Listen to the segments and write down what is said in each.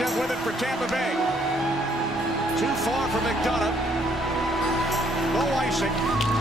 with it for Tampa Bay. Too far for McDonagh. No icing.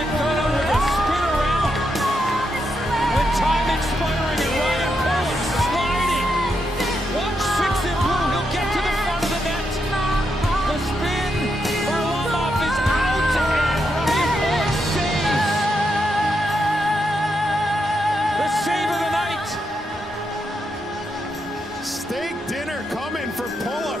Steak dinner coming for Pulock.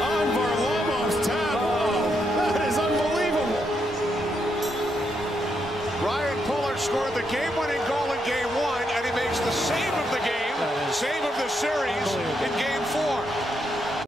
On Varlamov's tab. Oh, oh that is unbelievable. Ryan Pulock scored the game-winning